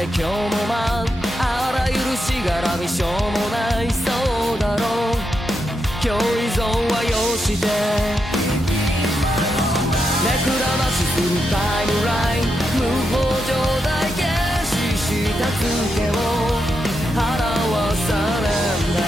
で今日もまああらゆるしがらみしょうもないそうだろう。今日依存はよして目くらましするタイムライン。無法状態消ししたつけを。払わされんだ。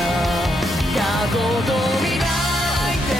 過去と未来天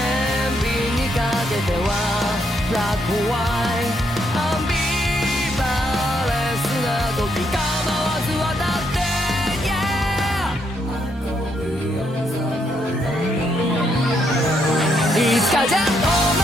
秤にかけては。ブラ down of my